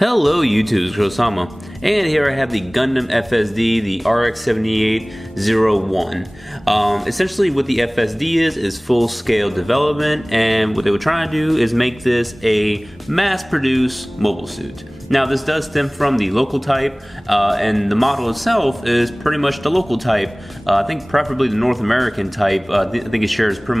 Hello YouTube, it's KrowSama, and here I have the Gundam FSD, the RX7801. Um, essentially what the FSD is, is full-scale development, and what they were trying to do is make this a mass-produced mobile suit. Now this does stem from the local type, uh, and the model itself is pretty much the local type. Uh, I think preferably the North American type. Uh, I think it shares pretty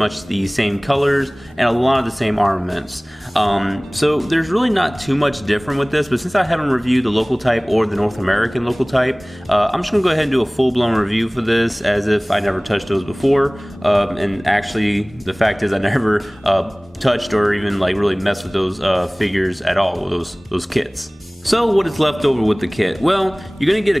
much the same colors and a lot of the same armaments. Um, so there's really not too much different with this, but since I haven't reviewed the local type or the North American local type, uh, I'm just gonna go ahead and do a full-blown review for this as if I never touched those before. Um, and actually, the fact is I never uh, touched or even like really messed with those uh, figures at all, those, those kits. So what is left over with the kit? Well, you're gonna get a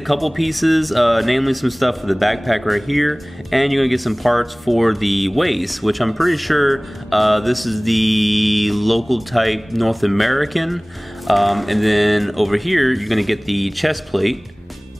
couple pieces, uh, namely some stuff for the backpack right here, and you're gonna get some parts for the waist, which I'm pretty sure uh, this is the local type North American. Um, and then over here, you're gonna get the chest plate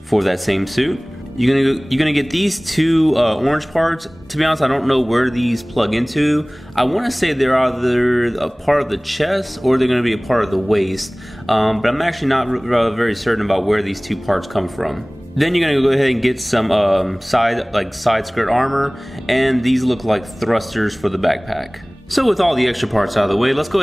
for that same suit. You're gonna you're gonna get these two uh, orange parts. To be honest, I don't know where these plug into. I want to say they're either a part of the chest or they're gonna be a part of the waist, um, but I'm actually not very certain about where these two parts come from. Then you're gonna go ahead and get some um, side like side skirt armor, and these look like thrusters for the backpack. So with all the extra parts out of the way, let's go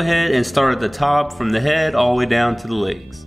ahead and start at the top from the head all the way down to the legs.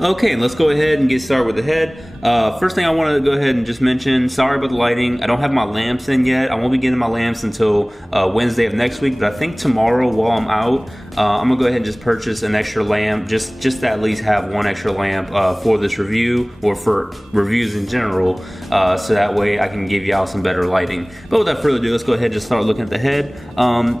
Okay, let's go ahead and get started with the head. Uh, first thing I want to go ahead and just mention, sorry about the lighting. I don't have my lamps in yet. I won't be getting my lamps until uh, Wednesday of next week, but I think tomorrow while I'm out, uh, I'm gonna go ahead and just purchase an extra lamp, just, just to at least have one extra lamp uh, for this review or for reviews in general, uh, so that way I can give y'all some better lighting. But without further ado, let's go ahead and just start looking at the head. Um,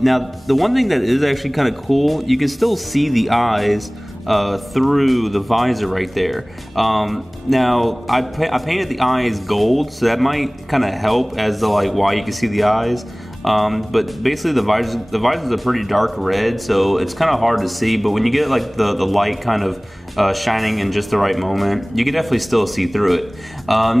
now, the one thing that is actually kind of cool, you can still see the eyes uh, through the visor right there. Um, now I, pa I painted the eyes gold, so that might kind of help as to like why you can see the eyes. Um, but basically the visor the visors are pretty dark red, so it's kind of hard to see. But when you get like the, the light kind of uh, shining in just the right moment, you can definitely still see through it. Um,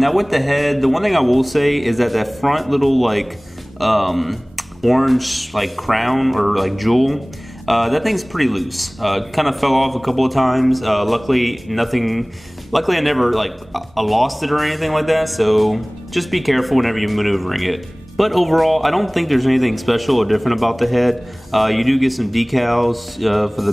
now with the head, the one thing I will say is that that front little like um, orange like crown or like jewel, uh, that thing's pretty loose. Uh, kind of fell off a couple of times. Uh, luckily, nothing. Luckily, I never like I lost it or anything like that. So just be careful whenever you're maneuvering it. But overall, I don't think there's anything special or different about the head. Uh, you do get some decals uh, for the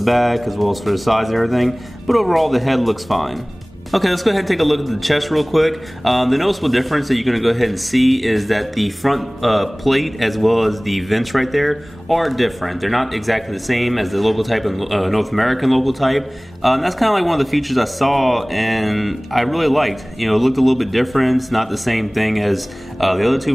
back as well as for the sides and everything. But overall, the head looks fine. Okay, let's go ahead and take a look at the chest real quick. Um, the noticeable difference that you're to go ahead and see is that the front uh, plate as well as the vents right there are different. They're not exactly the same as the local type and uh, North American local type. Um, that's kind of like one of the features I saw and I really liked. You know, it looked a little bit different. Not the same thing as uh, the other two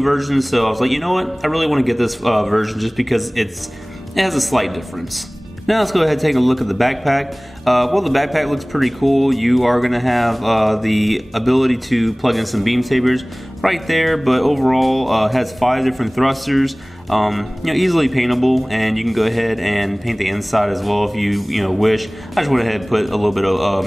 versions. So I was like, you know what? I really want to get this uh, version just because it's it has a slight difference. Now let's go ahead and take a look at the backpack. Uh, well, the backpack looks pretty cool. You are going to have uh, the ability to plug in some beam sabers right there, but overall uh, has five different thrusters. Um, you know, easily paintable, and you can go ahead and paint the inside as well if you you know wish. I just went ahead and put a little bit of uh,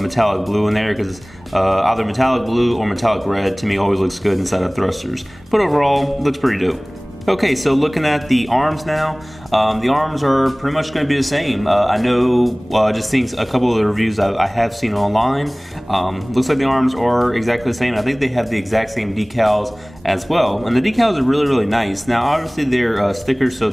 metallic blue in there because uh, either metallic blue or metallic red to me always looks good inside of thrusters. But overall, looks pretty dope. Okay, so looking at the arms now, um, the arms are pretty much going to be the same. Uh, I know, uh, just seeing a couple of the reviews I, I have seen online, um, looks like the arms are exactly the same. I think they have the exact same decals as well, and the decals are really, really nice. Now, obviously they're uh, stickers, so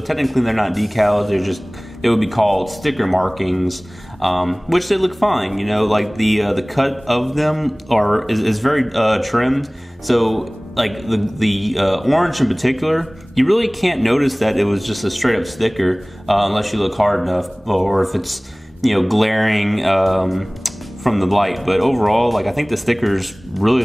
technically they're not decals. They're just they would be called sticker markings, um, which they look fine. You know, like the uh, the cut of them are is, is very uh, trimmed, so like the the uh, orange in particular, you really can't notice that it was just a straight up sticker uh, unless you look hard enough, or if it's you know glaring um, from the light. But overall, like I think the stickers really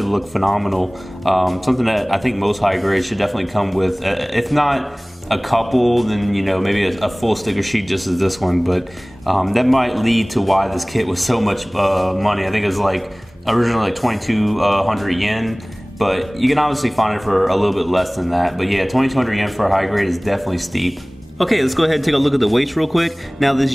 look phenomenal. Um, something that I think most high grades should definitely come with, uh, if not a couple, then you know maybe a, a, full sticker sheet just as this one. But um, that might lead to why this kit was so much uh, money. I think it was like originally like 2,200 yen but you can obviously find it for a little bit less than that. But yeah, 2200 yen for a high grade is definitely steep. Okay, let's go ahead and take a look at the weights real quick. Now this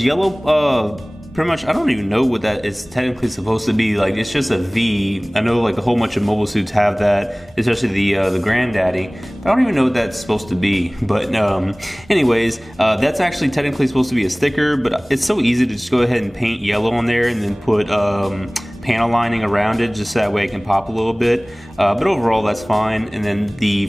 yellow, uh, pretty much, I don't even know what that is technically supposed to be. Like, it's just a V. I know like a whole bunch of mobile suits have that, especially the uh, the Granddaddy. But I don't even know what that's supposed to be. But um, anyways, uh, that's actually technically supposed to be a sticker, but it's so easy to just go ahead and paint yellow on there and then put um, panel lining around it just so that way it can pop a little bit. Uh, but overall, that's fine. And then the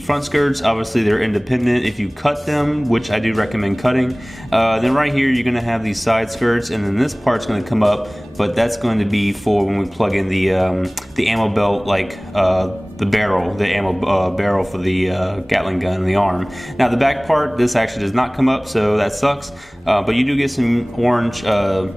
front skirts, obviously they're independent if you cut them, which I do recommend cutting. Uh, then right here, you're gonna have these side skirts and then this part's gonna come up, but that's going to be for when we plug in the, um, the ammo belt, like uh, the barrel, the ammo uh, barrel for the uh, Gatling gun in the arm. Now the back part, this actually does not come up, so that sucks. Uh, but you do get some orange uh,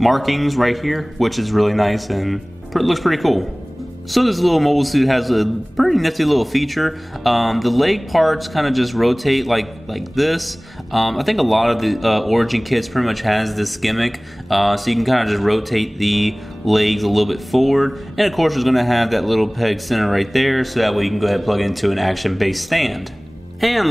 markings right here, which is really nice and looks pretty cool. So this little mobile suit has a pretty nifty little feature. Um, the leg parts kind of just rotate like like this. Um, I think a lot of the uh, Origin kits pretty much has this gimmick, uh, so you can kind of just rotate the legs a little bit forward. And of course, it's going to have that little peg center right there, so that way you can go ahead and plug into an action-based stand. And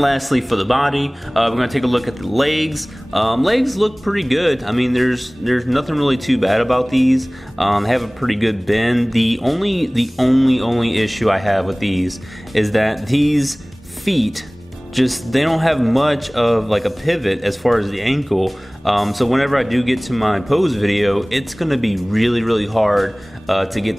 lastly, for the body, uh, we're to take a look at the legs. Um, legs look pretty good. I mean, there's there's nothing really too bad about these. Um, they have a pretty good bend. The only the only only issue I have with these is that these feet just they don't have much of like a pivot as far as the ankle. Um, so whenever I do get to my pose video, it's to be really really hard uh, to get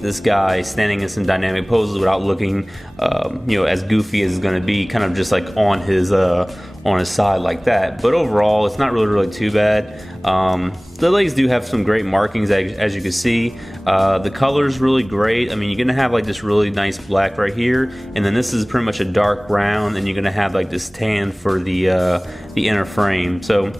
this guy standing in some dynamic poses without looking, um, you know, as goofy as it's going to be, kind of just like on his uh, on his side like that. But overall, it's not really really too bad. Um, the legs do have some great markings as, as you can see. Uh, the color is really great. I mean, you're gonna have like this really nice black right here, and then this is pretty much a dark brown, and you're gonna have like this tan for the uh, the inner frame. So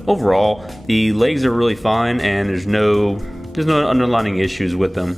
overall, the legs are really fine, and there's no there's no underlining issues with them.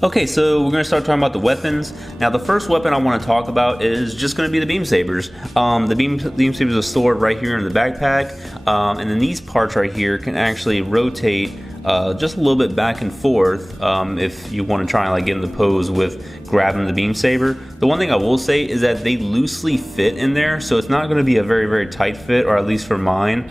Okay, so we're to start talking about the weapons. Now, the first weapon I want to talk about is just to be the beam sabers. Um, the beam, beam sabers are stored right here in the backpack, um, and then these parts right here can actually rotate uh, just a little bit back and forth um, if you want to try and like get in the pose with grabbing the beam saber. The one thing I will say is that they loosely fit in there, so it's not going to be a very very tight fit, or at least for mine.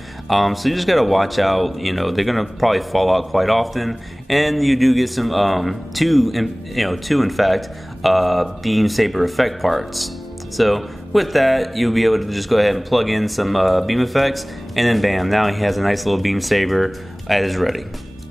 Um, so you just got to watch out. You know they're going to probably fall out quite often, and you do get some um, two, in, you know two in fact uh, beam saber effect parts. So with that, you'll be able to just go ahead and plug in some uh, beam effects, and then bam, now he has a nice little beam saber at his ready.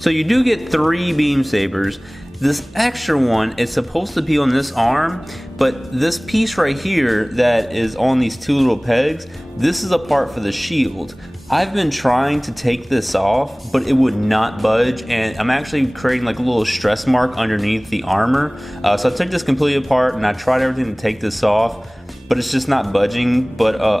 So you do get three beam sabers. This extra one is supposed to be on this arm, but this piece right here that is on these two little pegs, this is a part for the shield. I've been trying to take this off, but it would not budge, and I'm actually creating like a little stress mark underneath the armor. Uh, so I took this completely apart and I tried everything to take this off but it's just not budging. But uh,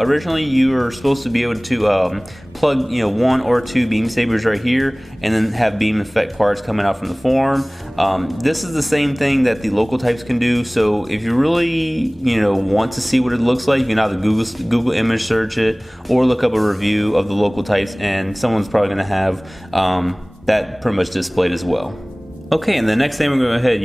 originally you were supposed to be able to um, plug you know one or two beam sabers right here and then have beam effect parts coming out from the form. Um, this is the same thing that the local types can do. So if you really you know want to see what it looks like, you can either Google Google image search it or look up a review of the local types, and someone's probably going to have um, that pretty much displayed as well. Okay, and the next thing we're going to go ahead and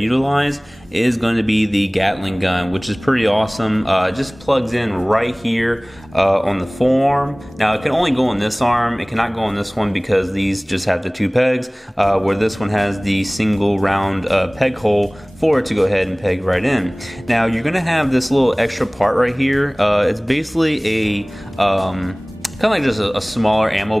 utilize is going to be the Gatling gun, which is pretty awesome. Uh, just plugs in right here uh, on the form. Now, it can only go on this arm. It cannot go on this one because these just have the two pegs, uh, where this one has the single round uh, peg hole for it to go ahead and peg right in. Now, you're going to have this little extra part right here. Uh, it's basically a... Um, kind of like just a, a, smaller ammo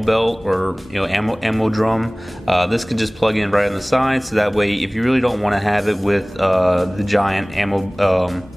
belt or you know ammo ammo drum. Uh, this can just plug in right on the side, so that way if you really don't want to have it with uh, the giant ammo. Um,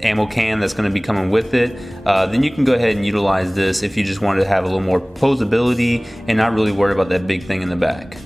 ammo can that's going to be coming with it uh, then you can go ahead and utilize this if you just wanted to have a little more posability and not really worry about that big thing in the back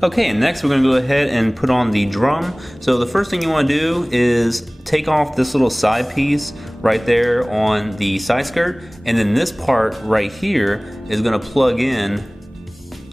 Okay, next we're to go ahead and put on the drum. So the first thing you want to do is take off this little side piece right there on the side skirt, and then this part right here is to plug in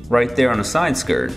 right there on the side skirt.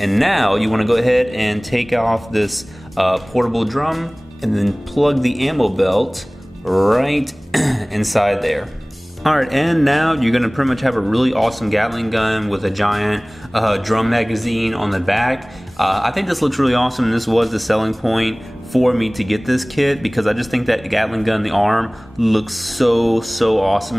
And now you want to go ahead and take off this uh, portable drum and then plug the ammo belt right inside there. Alright, and now you're to pretty much have a really awesome Gatling gun with a giant uh, drum magazine on the back. Uh, I think this looks really awesome. This was the selling point for me to get this kit because I just think that Gatling gun, the arm, looks so, so awesome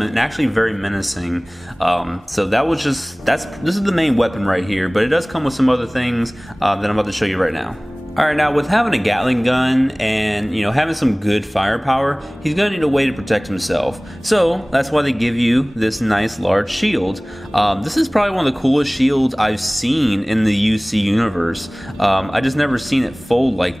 and actually very menacing. Um, so that was just, that's this is the main weapon right here, but it does come with some other things uh, that I'm about to show you right now. All right, now with having a Gatling gun and you know having some good firepower, he's going to need a way to protect himself. So that's why they give you this nice large shield. Um, this is probably one of the coolest shields I've seen in the UC universe. Um, I just never seen it fold like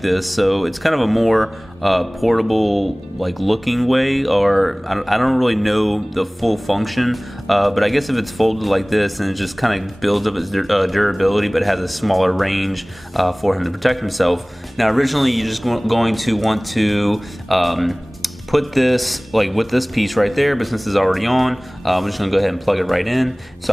this, so it's kind of a more uh, portable like looking way or I don't, I don't, really know the full function uh, but I guess if it's folded like this and it just kind of builds up its uh, durability but has a smaller range uh, for him to protect himself now originally you're just going to want to um, put this like with this piece right there, but since it's already on, uh, I'm just gonna go ahead and plug it right in. So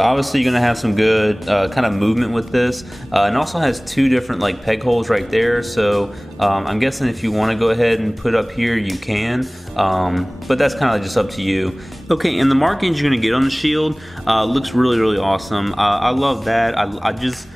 obviously you're gonna have some good uh, kind of movement with this. Uh, and also has two different like peg holes right there. So um, I'm guessing if you wanna go ahead and put up here, you can. Um, but that's kind of just up to you. Okay, and the markings you're gonna get on the shield uh, looks really, really awesome. Uh, I love that. I, I just,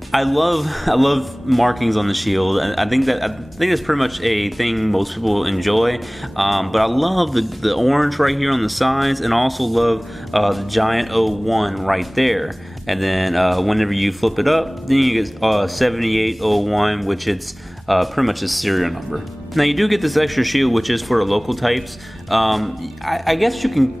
I love I love markings on the shield. I, I think that I think that's pretty much a thing most people enjoy. Um, but I love the, the orange right here on the sides, and also love uh, the giant 01 right there. And then uh, whenever you flip it up, then you get uh, 7801, which it's uh, pretty much a serial number. Now you do get this extra shield, which is for local types. Um, I, I, guess you can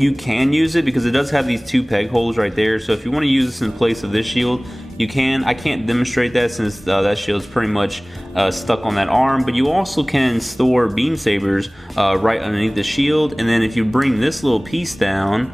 you can use it because it does have these two peg holes right there. So if you want to use this in place of this shield, you can. I can't demonstrate that since uh, that shield's pretty much uh, stuck on that arm, but you also can store beam sabers uh, right underneath the shield. And then if you bring this little piece down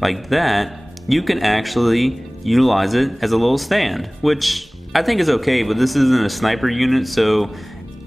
like that, you can actually utilize it as a little stand, which I think it's okay, but this isn't a sniper unit, so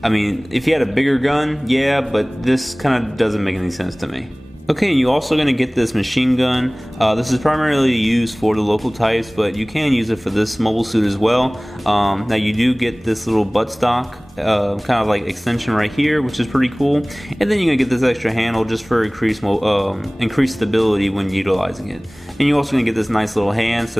I mean, if you had a bigger gun, yeah, but this kind of doesn't make any sense to me. Okay, and you're also going to get this machine gun. Uh, this is primarily used for the local types, but you can use it for this mobile suit as well. Um, now you do get this little buttstock uh, kind of like extension right here, which is pretty cool. And then you're to get this extra handle just for increased, um, increased stability when utilizing it. And you're also to get this nice little hand so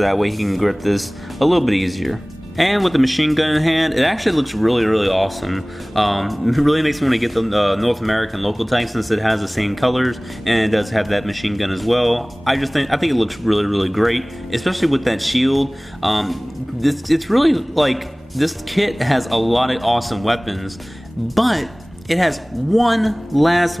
that way you can grip this a little bit easier. And with the machine gun in hand, it actually looks really, really awesome. Um, it really makes me want to get the uh, North American local tank since it has the same colors and it does have that machine gun as well. I just think I think it looks really, really great, especially with that shield. Um, this it's really like this kit has a lot of awesome weapons, but it has one last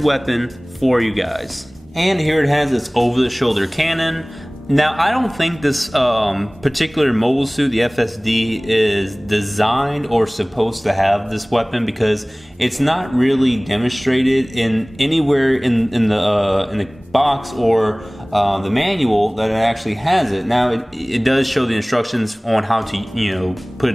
weapon for you guys. And here it has its over-the-shoulder cannon. Now, I don't think this um, particular mobile suit, the FSD, is designed or supposed to have this weapon because it's not really demonstrated in anywhere in, in the uh, in the box or uh, the manual that it actually has it. Now, it, it does show the instructions on how to you know put it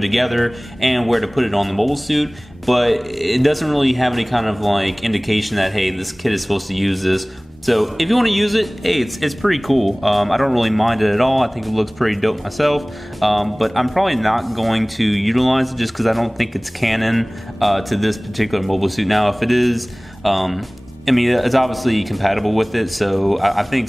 together and where to put it on the mobile suit, but it doesn't really have any kind of like indication that hey, this kid is supposed to use this so if you want to use it, hey, it's, it's pretty cool. Um, I don't really mind it at all. I think it looks pretty dope myself. Um, but I'm probably not going to utilize it just because I don't think it's canon uh, to this particular mobile suit. Now, if it is, um, I mean, it's obviously compatible with it. So I, think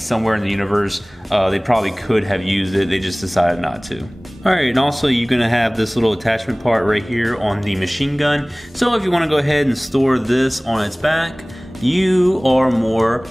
somewhere in the universe, uh, they probably could have used it. They just decided not to. All right, and also you're gonna have this little attachment part right here on the machine gun. So if you wanna go ahead and store this on its back, you are more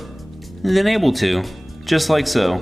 than able to, just like so.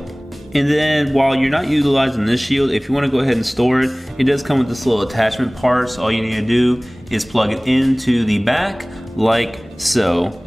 And then while you're not utilizing this shield, if you want to go ahead and store it, it does come with this little attachment part. So all you need to do is plug it into the back like so.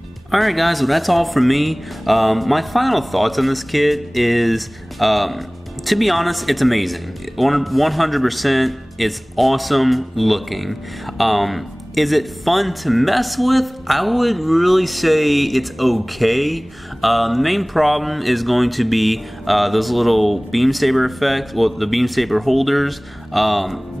Alright guys, well that's all from me. Um, my final thoughts on this kit is, um, to be honest, it's amazing. 100% it's awesome looking. Um, is it fun to mess with? I would really say it's okay. Uh, the main problem is going to be uh, those little beam saber effects, well, the beam saber holders. Um,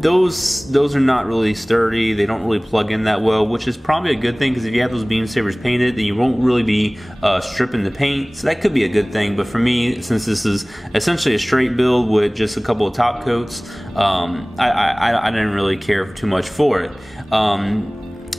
those those are not really sturdy. They don't really plug in that well, which is probably a good thing because if you have those beam sabers painted, then you won't really be uh, stripping the paint. So that could be a good thing. But for me, since this is essentially a straight build with just a couple of top coats, um, I, I, I didn't really care too much for it. Um,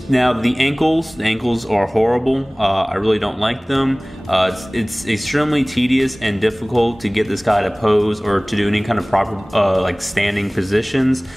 now the ankles, the ankles are horrible. Uh, I really don't like them. Uh, it's, it's, extremely tedious and difficult to get this guy to pose or to do any kind of proper uh, like standing positions.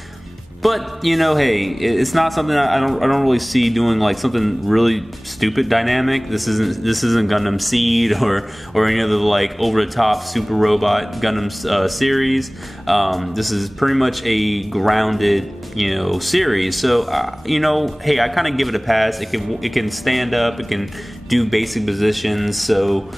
But you know, hey, it's not something I don't I don't really see doing like something really stupid dynamic. This isn't this isn't Gundam Seed or or any other like over the top super robot Gundam uh, series. Um, this is pretty much a grounded you know series. So uh, you know, hey, I kind of give it a pass. It can it can stand up. It can do basic positions. So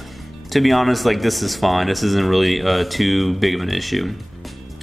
to be honest, like this is fine. This isn't really uh, too big of an issue.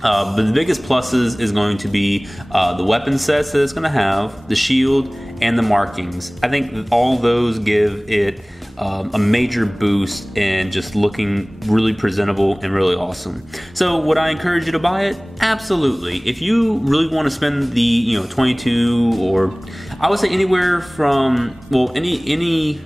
Uh, but the biggest pluses is going to be uh, the weapon sets that it's going to have, the shield, and the markings. I think all those give it um, a major boost in just looking really presentable and really awesome. So would I encourage you to buy it? Absolutely. If you really want to spend the you know 22 or I would say anywhere from well any any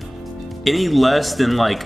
any less than like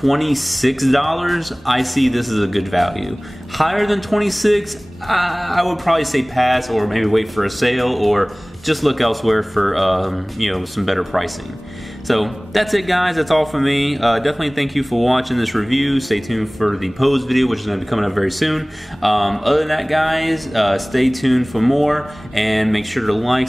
$26, I see this is a good value. Higher than 26, I would probably say pass or maybe wait for a sale or just look elsewhere for um, you know some better pricing. So that's it guys, that's all for me. Uh, definitely thank you for watching this review. Stay tuned for the pose video which is going to be coming up very soon. Um, other than that guys, uh, stay tuned for more and make sure to like,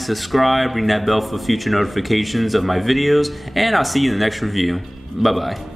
subscribe, ring that bell for future notifications of my videos and I'll see you in the next review. Bye bye.